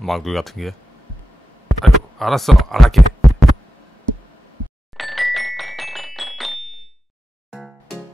망둥이 같은 게. 아유, 알았어, 안 할게.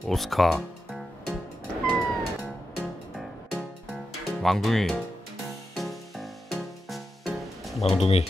오스카. 망둥이. 망둥이.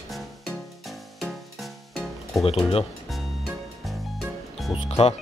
고개 돌려. 오스카.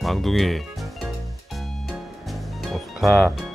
망둥이. 오스카.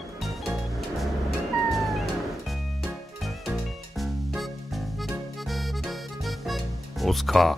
오스카.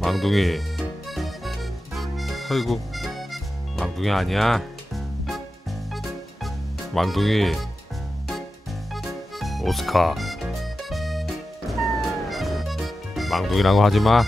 망둥이. 아이고 망둥이 아니야. 망둥이. 오스카. 망둥이라고 하지마.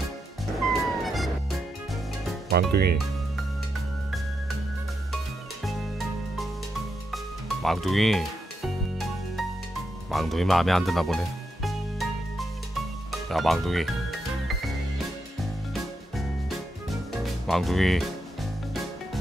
망둥이. 망둥이. 망둥이 마음에 안 드나 보네 야 망둥이. 망둥이.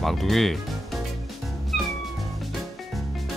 망둥이.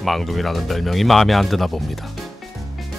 망둥이라는 별명이 마음에 안 드나 봅니다.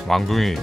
망둥이.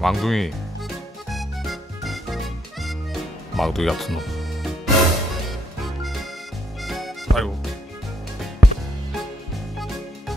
망둥이. 망둥이 같은 놈. 아이고.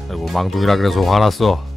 아이고 망둥이라 그래서 화났어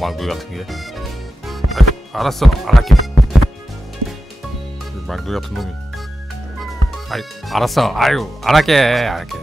망둥이 같은 게. 아유, 알았어, 안 할게. 이 망둥이 같은 놈이. 아이, 알았어, 아유, 안 할게, 안 할게.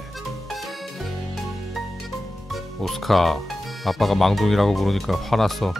오스카, 아빠가 망둥이라고 부르니까 화났어.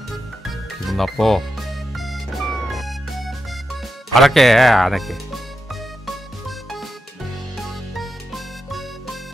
기분 나빠. 안 할게, 안 할게.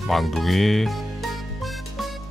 망둥이.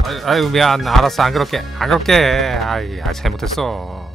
아유, 미안. 알았어. 안 그럴게. 안 그럴게. 아이 아, 잘못했어.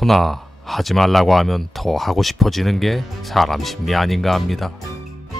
허나 하지 말라고 하면 더 하고 싶어지는 게 사람 심리 아닌가 합니다.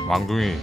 망둥이.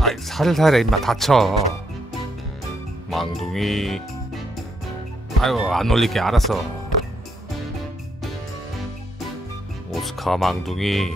아이 살살해 임마. 다쳐. 망둥이. 아유 안 올릴게. 알았어. 오스카 망둥이.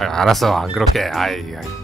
아유, 알았어. 안 그럴게. 아이, 아이.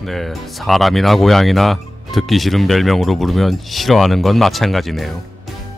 네, 사람이나 고양이나 듣기 싫은 별명으로 부르면 싫어하는 건 마찬가지네요.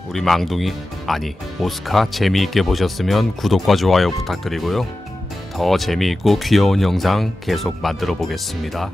우리 망둥이 아니 오스카 재미있게 보셨으면 구독과 좋아요 부탁드리고요. 더 재미있고 귀여운 영상 계속 만들어 보겠습니다.